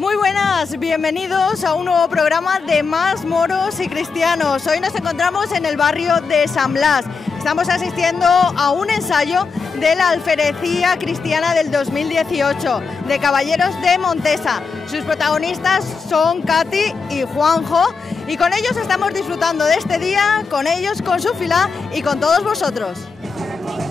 buenas, bienvenidos a un nuevo programa de Más Moros y Cristianos. Hoy nos encontramos en el barrio de San Blas. Estamos asistiendo a un ensayo de la Alferecía Cristiana del 2018, de Caballeros de Montesa. Sus protagonistas son Katy y Juanjo y con ellos estamos disfrutando de este día, con ellos, con su fila y con todos vosotros.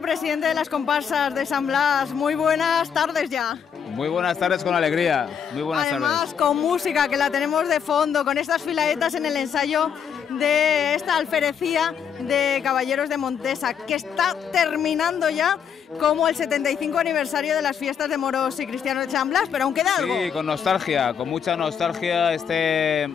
Presidente de las comparsas de San Blas, muy buenas tardes ya. Muy buenas tardes con alegría. Muy buenas Además, tardes. con música que la tenemos de fondo, con estas filaetas en el ensayo de esta alferecía de Caballeros de Montesa, que está terminando ya como el 75 aniversario de las fiestas de moros y cristianos de San Blas, pero aún queda algo. Sí, con nostalgia, con mucha nostalgia, este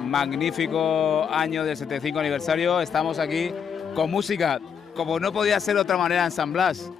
magnífico año del 75 aniversario. Estamos aquí con música, como no podía ser de otra manera en San Blas.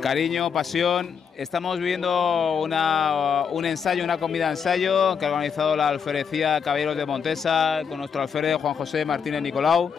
Cariño, pasión. Estamos viviendo una- un ensayo, una comida ensayo que ha organizado la alferecía Caballeros de Montesa con nuestro alférez Juan José Martínez Nicolau.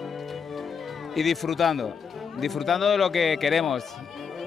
Y disfrutando, disfrutando de lo que queremos,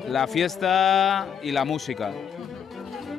la fiesta y la música.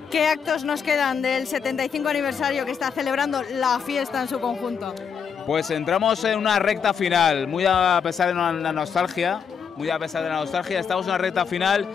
¿Qué actos nos quedan del 75 aniversario que está celebrando la fiesta en su conjunto? Pues entramos en una recta final, muy a pesar de la nostalgia, muy a pesar de la nostalgia, estamos en una recta final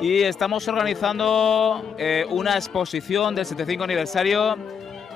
y estamos organizando eh, una exposición del 75 aniversario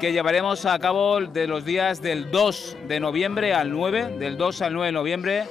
que llevaremos a cabo de los días del 2 de noviembre al 9, del 2 al 9 de noviembre,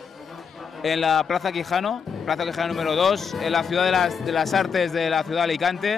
en la Plaza Quijano, Plaza Quijano número 2, en la Ciudad de las, de las Artes de la ciudad de Alicante,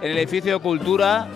en el edificio Cultura,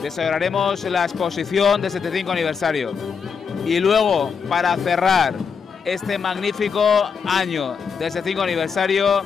celebraremos la exposición del 75 aniversario. Y luego, para cerrar este magnífico año del 75 aniversario,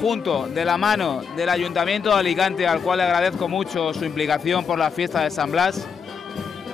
junto de la mano del Ayuntamiento de Alicante, al cual le agradezco mucho su implicación por la fiesta de San Blas,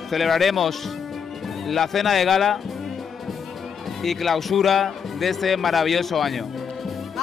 celebraremos la cena de gala y clausura de este maravilloso año.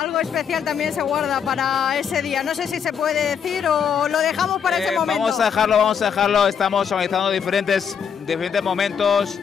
Algo especial también se guarda para ese día. No sé si se puede decir o lo dejamos para ese Eh, momento. Vamos a dejarlo, vamos a dejarlo. Estamos organizando diferentes, diferentes momentos,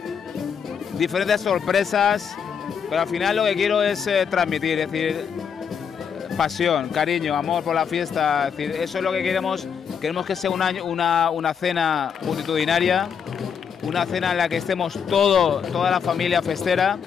diferentes sorpresas, pero al final lo que quiero es eh, transmitir, es decir, eh, pasión, cariño, amor por la fiesta. Es decir, eso es lo que queremos. Queremos que sea un año, una, una cena multitudinaria, una cena en la que estemos todo, toda la familia festera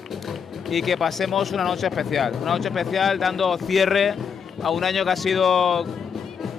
y que pasemos una noche especial. Una noche especial dando cierre a un año que ha sido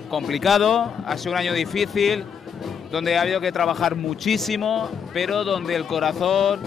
complicado, ha sido un año difícil, donde ha habido que trabajar muchísimo, pero donde el corazón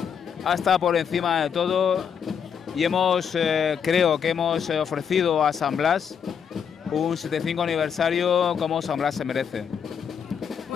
ha estado por encima de todo y hemos, eh, creo que hemos eh, ofrecido a San Blas un 75 aniversario como San Blas se merece.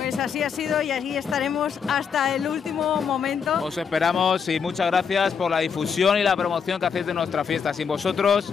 Pues así ha sido y así estaremos hasta el último momento. Os esperamos y muchas gracias por la difusión y la promoción que hacéis de nuestra fiesta. Sin vosotros,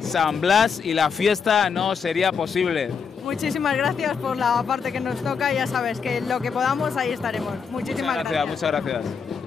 San Blas y la fiesta no sería posible. Muchísimas gracias por la parte que nos toca. Ya sabes que lo que podamos ahí estaremos. Muchísimas Muchas gracias, muchas gracias.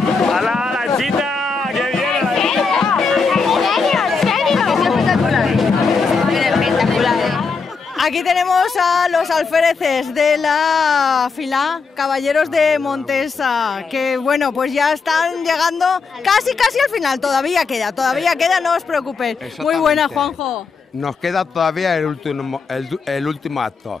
Aquí tenemos a los alféreces de la fila Caballeros de Montesa, que bueno, pues ya están llegando casi casi al final, todavía queda, todavía queda, no os preocupéis. Muy buena. Juanjo. Nos queda todavía el último, el último acto.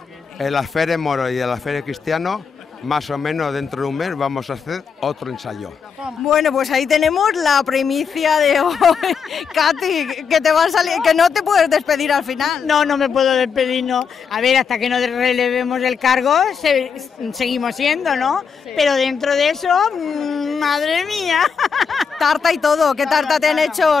El alférez moro y el alférez cristiano, más o menos dentro de un mes vamos a hacer otro ensayo. Bueno, pues ahí tenemos la primicia de hoy. Katy, que te va a salir, que no te puedes despedir al final. No, no me puedo despedir, no. A ver, hasta que no relevemos el cargo, se- seguimos siendo, ¿no? Pero dentro de eso, mm, madre mía. Tarta y todo, ¿qué tarta te han hecho?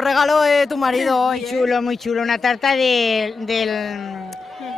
Regalo de tu marido hoy. Muy ¿eh? chulo, muy chulo. Una tarta de- del.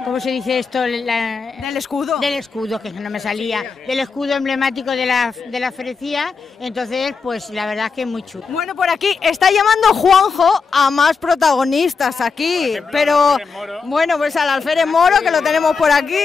¿Cómo se dice esto? La- Del escudo. Del escudo, que no me salía. Del escudo emblemático de la, de la ferecía. Entonces, pues la verdad es que es muy chulo. Bueno, por aquí está llamando Juanjo a más protagonistas aquí, pero bueno, pues al alférez moro que lo tenemos por aquí,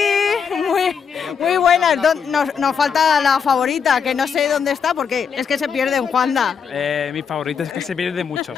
muy, muy buenas. Nos, nos falta la favorita, que no sé dónde está porque es que se pierde en Juanda. Eh, mi favorito es que se pierde mucho.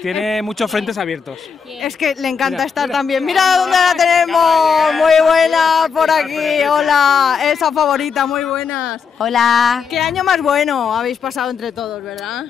Tiene muchos frentes abiertos. Es que le encanta estar también. Mira dónde la tenemos, muy buena por aquí. Hola, esa favorita, muy buenas. Hola, ¿Qué año más bueno habéis pasado entre todos, verdad?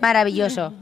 maravilloso,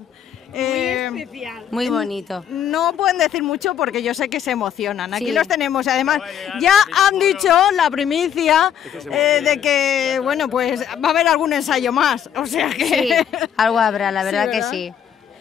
Eh, muy bonito. No pueden decir mucho porque yo sé que se emocionan. Aquí Sí. los tenemos. Además, ya han dicho la primicia eh, de que, bueno, pues va a haber algún ensayo más. O sea que. Sí, algo habrá, la Sí, verdad que sí.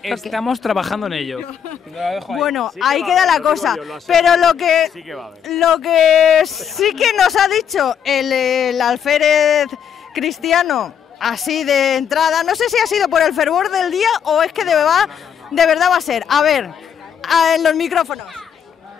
Estamos trabajando en ello. Bueno, ahí queda la cosa. Pero lo que, lo que sí que nos ha dicho el, el alférez cristiano, así de entrada, no sé si ha sido por el fervor del día o es que de verdad, de verdad va a ser. A ver, en los micrófonos.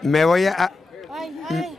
Me voy a,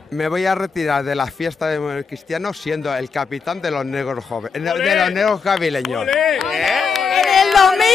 me voy a retirar de la fiesta de cristiano siendo el capitán de los negros jóvenes, de los negros cabileños. En el 2000,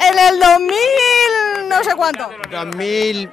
en el 2000, no sé cuánto. 2000,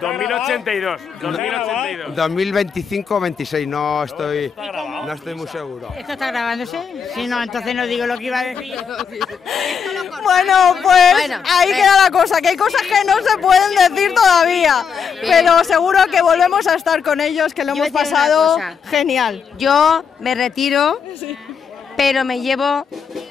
2082. 2082. 2025-26, no estoy, no estoy muy seguro. ¿Esto está grabándose? Si no, entonces no digo lo que iba a decir. Bueno, pues Bueno, ahí eh. queda la cosa, que hay cosas que no se pueden decir todavía, pero seguro que volvemos a estar con ellos, que lo Yo hemos pasado genial. Yo me retiro, pero me llevo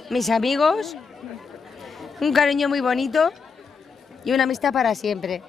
mis amigos, un cariño muy bonito y una amistad para siempre.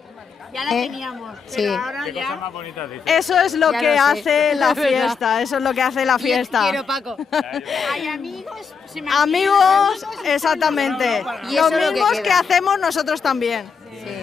Ya la ¿Eh? teníamos, Sí. pero ahora ya... Eso es lo Ya que lo sé. hace la fiesta, eso es lo que hace la fiesta. Quiero, Paco. Hay amigos, se me Amigos, exactamente. Y Los lo que mismos queda. que hacemos nosotros también.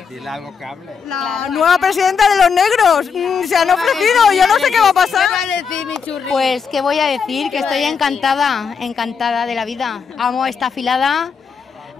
Dile algo que hable. La nueva presidenta de los negros mm, se han ofrecido, yo no sé qué va a pasar. ¿Qué va a decir mi churri? Pues, ¿qué voy a decir? Que estoy encantada, encantada de la vida. Amo esta afilada,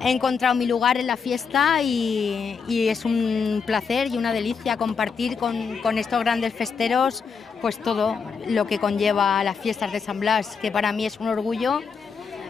he encontrado mi lugar en la fiesta y, y es un placer y una delicia compartir con, con estos grandes festeros pues todo lo que conlleva las fiestas de San Blas, que para mí es un orgullo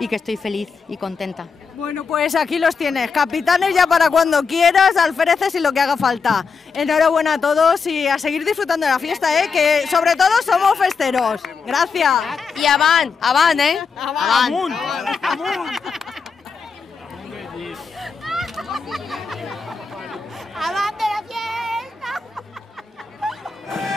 y que estoy feliz y contenta. Bueno, pues aquí los tienes, capitanes ya para cuando quieras, alféreces y lo que haga falta. Enhorabuena a todos y a seguir disfrutando de la fiesta, ¿eh? que sobre todo somos festeros. Gracias. Y Avan, Avan, ¿eh? ¡Avante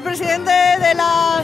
el presidente de las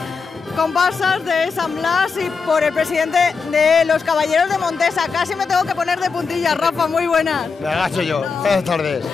comparsas de San Blas y por el presidente de los Caballeros de Montesa. Casi me tengo que poner de puntillas, Rafa, muy buenas. Me agacho yo. Buenas tardes.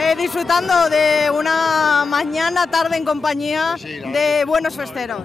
Eh, disfrutando de una mañana, tarde en compañía Sí, de buenos festeros.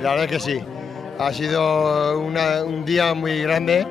La verdad es que sí. Ha sido una- un día muy grande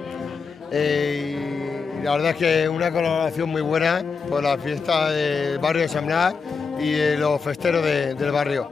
eh, y la verdad es que una colaboración muy buena por la fiesta del barrio de San Blas y de los festeros de- del barrio.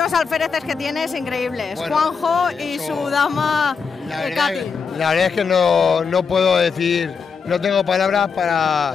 Unos alféreces que tienes increíbles. Bueno, Juanjo y eso- su dama La eh, verdad, Katy. la verdad es que no, no puedo decir, no tengo palabras para,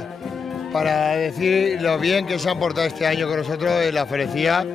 para decir lo bien que se han portado este año con nosotros en la ferecía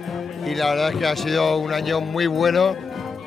y la verdad es que ha sido un año muy bueno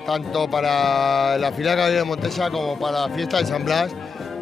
tanto para la fila de Montesa como para la fiesta de San Blas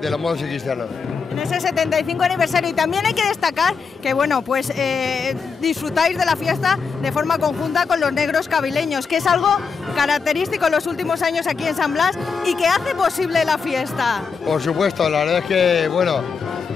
de los modos y cristianos. En ese 75 aniversario y también hay que destacar que bueno pues eh, disfrutáis de la fiesta de forma conjunta con los negros cabileños que es algo característico en los últimos años aquí en San Blas y que hace posible la fiesta. Por supuesto, la verdad es que, bueno,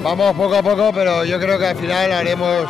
vamos poco a poco, pero yo creo que al final haremos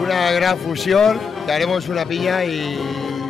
una gran fusión, le haremos una piña y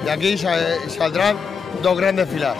de aquí sal- saldrán dos grandes filas.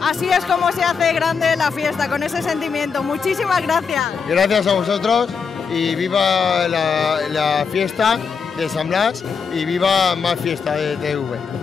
Así es como se hace grande la fiesta con ese sentimiento. Muchísimas gracias. Gracias a vosotros y viva la, la fiesta de San Blas y viva más fiesta de TV.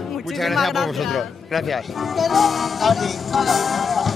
Muchas Muchísimas gracias por gracias. vosotros. Gracias.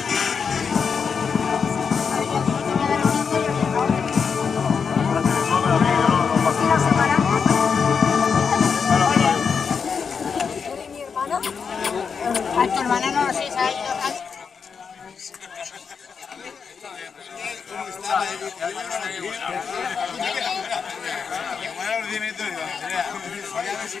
Pero,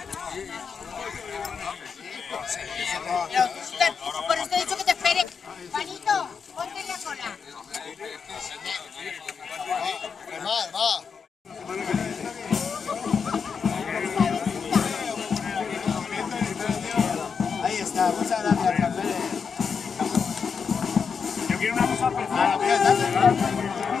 Obrigada.